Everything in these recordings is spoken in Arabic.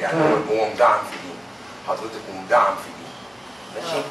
يعني هو مدعم في دي. حضرتك ومدعم في دي. ماشي؟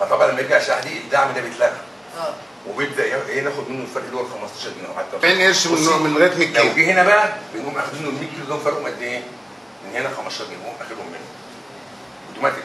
فطبعا لما يرجع دي الدعم ده بيتلغى. آه. وبيبدأ ي- إيه ناخد منه الفرق اللي هو ال 15 جنيه أو حتى 40 قرش من لغايه 100 لو كيلو جه هنا بقى بنقوم أخدين ال 100 كيلو دول فرقهم قد إيه؟ من هنا 15 جنيه نقوم أخدهم منه. أوتوماتيك.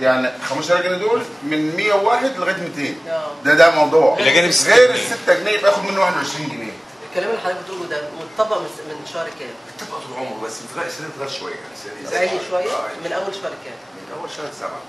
يعني 15 جنيه دول من 101 لغاية 200 آه. ده ده موضوع. غير. ال 6 جنيه يبقى اخد منه 21 جنيه. الكلام اللي حضرتك بتقوله ده متطبق من من شهر كام؟ بتبقى طول عمره بس بتغير السنة بتغير شوية يعني زي شوية؟ آه، من أول شهر كام؟ من أول شهر سبعة.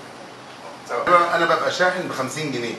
سبعة. أنا أنا ببقى شاحن ب 50 جنيه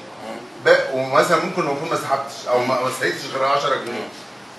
ومثلا ممكن أكون ما سحبتش أو ما سحبتش غير 10 جنيه.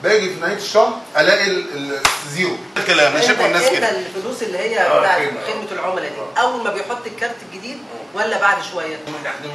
باجي في نهاية الشهر ألاقي ال- ال- الزيرو. الكلام أنا شايفه الناس كده. الفلوس اللي هي آه، بتاعت خدمة. خدمة العملاء دي أول ما بيحط الكارت الجديد ولا بعد شوية؟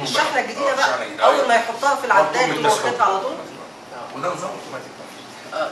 الشحنة الجديدة بقى أول ما يحطها في العداد تقوم على طول؟ وده نظام أوتوماتيك.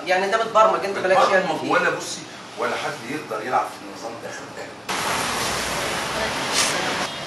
يعني ده متبرمج انت مالكش بالبرمج فيه. ولا بصي ولا حد يقدر يلعب في النظام ده خدام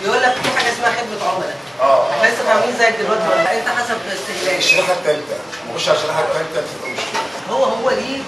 بيقول لك في حاجة اسمها خدمة عملاء. آه. إحنا لسه فاهمين زيك دلوقتي ولا انت حسب استهلاك الشريحه الثالثه نخش على الشريحه الثالثه تبقى مشكلة. هو هو ليه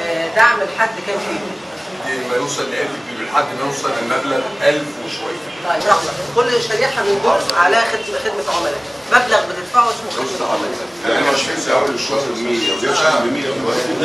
آه، دعم لحد كام كيلو؟ ما يوصل ل 1000 كيلو لحد ما يوصل المبلغ 1000 وشوية. طيب لحظه كل شريحة من دول عليها خدمة خدمة عملاء. مبلغ بتدفعه اسمه خدمة عملاء. 22 في أول الشهر ب 100 وبيشتغل ب 100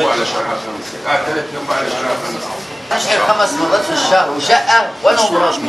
هو على شهر خمسه قاعد ثلاث يوم على شهر خمسه اشحن خمس مرات في الشهر وشقة وأنا ومراتي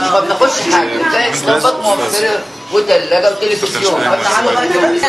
ما بناخدش حاجة. تلاقي اسطمبات موفرة وثلاجه وتلفزيون.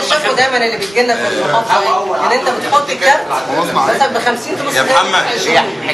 شافوا دايما اللي بتجي لنا في المحافظة إن أنت بتحط الكارت مثلا ب 50 تبص يا محمد،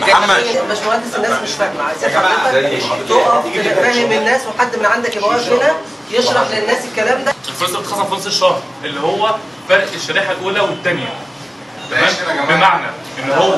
محمد. باشمهندس الناس مش فاهمة. عايزين حضرتك تقف تفهم الناس وحد من عندك يبقى واقف هنا يشرح للناس الكلام ده. الفلوس اللي بتتخصم في نص الشهر اللي هو فرق الشريحة الأولى والثانيه تمام؟ بمعنى إن هو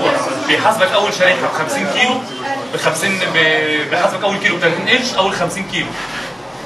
بيحاسبك أول شريحة ب 50 كيلو ب 50 ب- بيحاسبك أول كيلو ب 30 قرش أول 50 كيلو.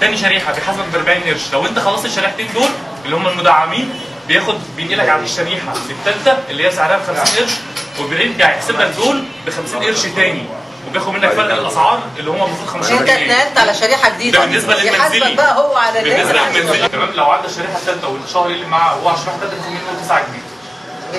تاني شريحة بيحاسبك ب 40 قرش. لو أنت خلصت الشريحتين دول اللي هم المدعمين بياخد بينقلك على الشريحة الثالثه اللي هي سعرها ب 50 قرش وبيرجع يحسب لك دول ب 50 قرش تاني. وبياخد منك فرق الأسعار اللي هم المفروض 15 انت اتنقلت على شريحة جديدة. ده بالنسبة للمنزلي. بقى هو على بالنسبة للمنزلي. تمام؟ لو عدى الشريحة الثالثه والشهر اللي معاه هو على الشريحه الثالثه بياخد منه 9 جنيه.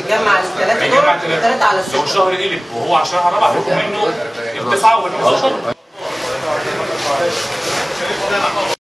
بتجمع الثلاثه هيجمع دول الثلاثه الثلاثة على لو السته الشهر قلب وهو على الشريحه الرابعه بياخد منه التسعة وال 15